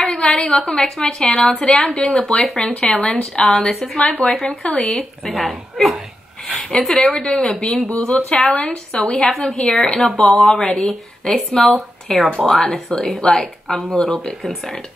everybody, welcome back to my channel. Today I'm doing the boyfriend challenge. Um, this is my boyfriend Khalif. Say hi. Hi. and today we're doing the Bean Boozled challenge. So we have them here in a bowl already. They smell terrible, honestly. Like, I'm a little bit concerned.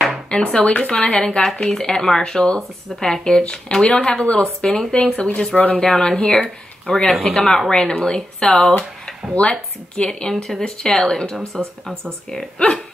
And so we just went ahead and got these at Marshalls. This is the package. And we don't have a little spinning thing, so we just wrote them down on here. And we're gonna pick them out randomly. So let's get into this challenge. I'm so I'm so scared.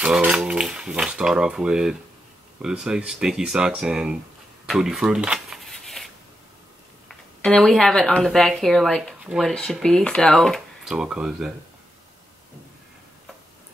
So we're gonna start off with what did it say? Stinky socks and tutti frutti. And then we have it on the back here like what it should be. So So what color is that?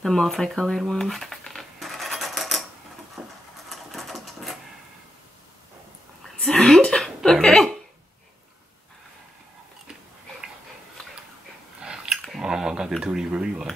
the multicolored one. Concerned. okay. Oh, I got the tutti frutti one.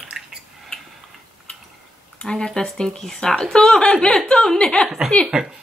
I got the stinky socks one. It's so nasty.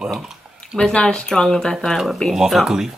Well, But it's not as strong as I thought it would be. for So. Khalif.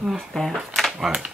That's bad. Alright.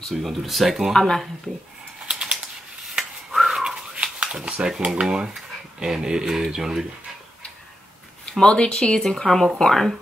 So we're gonna do the second one. I'm not happy. Got the second one going. And it is you wanna read it? Moldy cheese and caramel corn.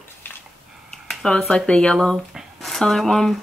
So it's like the yellow colored one.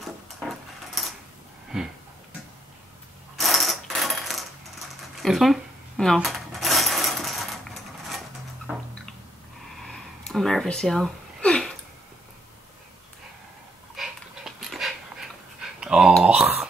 This one? No. I'm nervous, y'all. Oh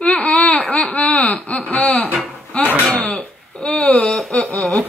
Mm-mm, mm-mm, mm-mm, mm-mm, mm-mm, mm-mm.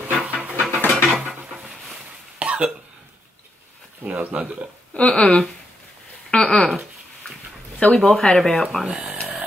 no, it's not good. Mm-mm. Mm-mm. So we both had a bad one.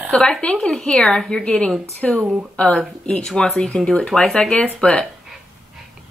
Because I think in here, you're getting two of each one, so you can do it twice, I guess, but...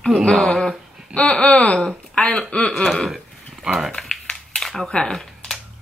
No. Mm-mm. I, mm-mm. Alright. Okay.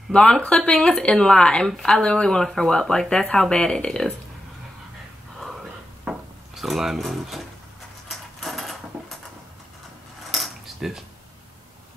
Lawn clippings and lime. I literally want to throw up. Like, that's how bad it is. So lime is it's this.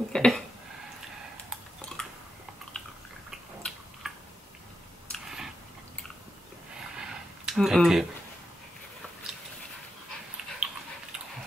Okay. That tip.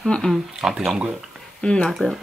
Mm-mm. I think I'm good. Mm, Not good.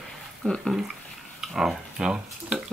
Oh, no.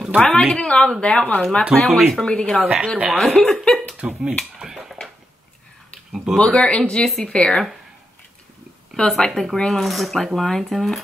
Why am I me. getting all the that ones? My Two plan was me. for me to get all the good ones. Two for me. Booger and Juicy Pear. So it's like the green ones with like lines in it.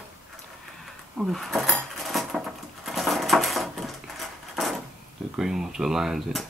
The green ones with lines in it.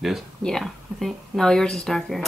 This? Yeah, I think. No, yours is darker.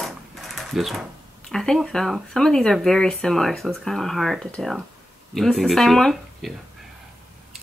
This one? I think so. Some of these are very similar, so it's kind of hard to tell. Yeah, Is this the same it. one? Yeah.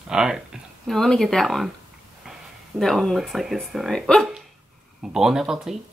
Alright. No, let me get that one. That one looks like it's the right one. Bon appetit.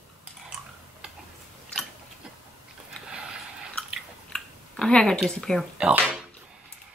I think I got Juicy Pear. Ugh.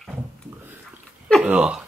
Ugh.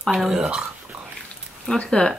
Finally. Ugh. That's good.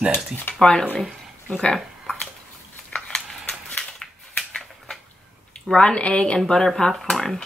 It's nasty. Finally. Okay. Rotten egg and butter popcorn.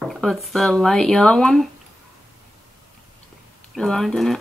Oh, the light yellow one. The lines in it.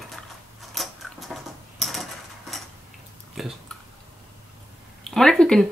This. I wonder if you can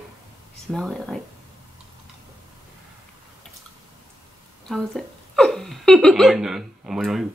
smell it. Like, how is it? I'm waiting on, I'm waiting on you.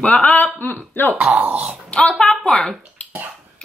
Well, uh, mm, no. Oh. Oh, it's popcorn.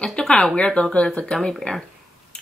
It's still kind of weird though because it's a gummy bear.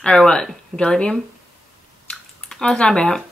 Or what? Jelly bean? Oh, it's not bad.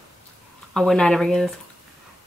I would not ever get this.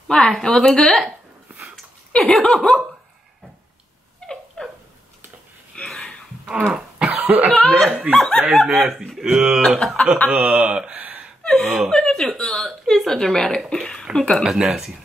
Why? It wasn't good? Ew. nasty. That is nasty. Ugh. Look at you. Ugh. You're so dramatic. Okay. That's nasty.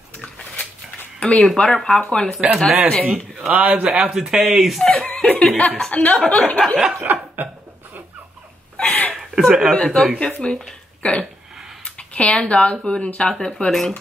I mean, butter popcorn is That's disgusting. nasty. Ah, it's an aftertaste. Give me a kiss. no. It's an Don't kiss me. Okay. Canned dog food and chocolate pudding.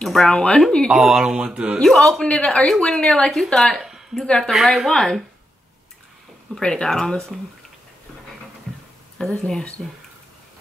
The brown one. You, you, Oh, I don't want the. you opened it. Are you went in there like you thought you got the right one? I pray to God on this one. It's nasty.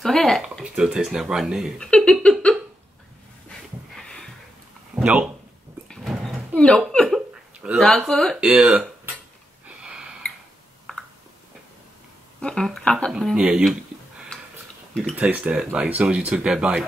Go ahead. I'm still tasting that rotten egg. nope. Nope. Dog food? Yeah. Chocolate pudding. Yeah, you you could taste that. Like as soon as you took that bite.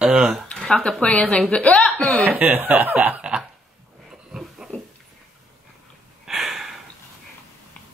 Uh. Chocolate pudding isn't good. Mm.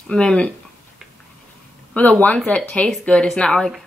I mean, for the ones that taste good, it's not like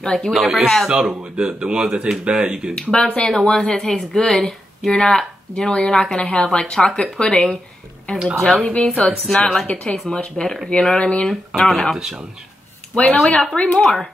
like you would No, never it's have. subtle. The the ones that taste bad, you can. But I'm saying the ones that taste good, you're not generally you're not gonna have like chocolate pudding as a uh, jelly bean, so it's not like it tastes much better. You know what I mean? I'm I don't know. with this challenge. Wait, no, we got three more.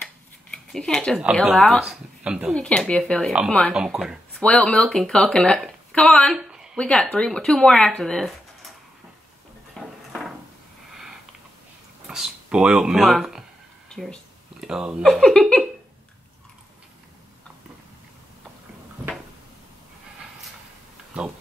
You can't just I'm bail out. this. I'm done. You can't be a failure. I'm, Come on. I'm a quitter. Spoiled milk and coconut. Come on. We got three, two more after this. Spoiled Come milk. on. Cheers. Oh no. nope.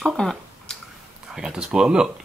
Coconut. I got the spoiled milk.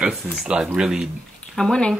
This is like really, I'm winning.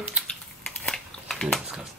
really disgusting.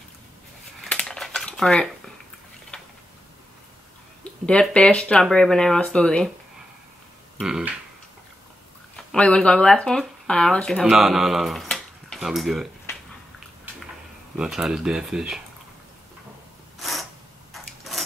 All right. Dead fish, strawberry banana smoothie. Mm-mm. Oh, you want to go on the last one? I'll let you have No, one. no, no, no. That'll be good. You wanna try this dead fish?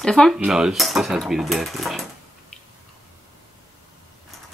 This one? No, this this has to be the dead fish.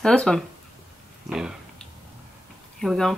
So this one. Yeah. Here we go.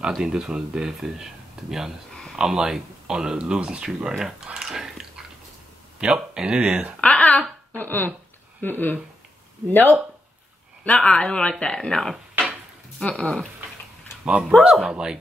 I think this one's a dead fish, to be honest. I'm like on a losing streak right now. Yep, and it is. Uh-uh. Mm-mm. Mm-mm. Nope. Nuh-uh. I don't like that. No. Mm-mm. My breath Woo! smell like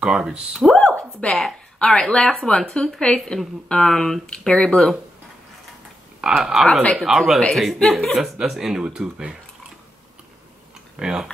garbage. Woo! It's bad. All right, last one. Toothpaste and um, berry blue. I, I'd I'll rather, take the I'd rather take, yeah, let's, let's end it with toothpaste. Yeah,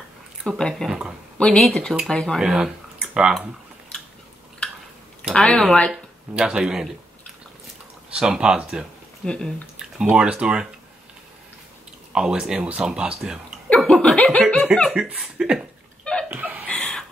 Toothpaste, yeah. okay. We need the toothpaste right Yeah. now. Wow. I don't like. That's how you end it. Something positive. Mm-mm. More of the story. Always end with something positive.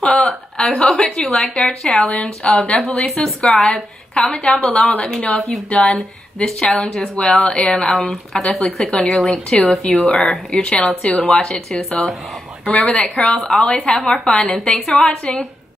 well, I hope that you liked our challenge. Uh, definitely subscribe. Comment down below and let me know if you've done this challenge as well. And um, I'll definitely click on your link too if you or your channel too and watch it too. So God. Remember that curls always have more fun. And thanks for watching.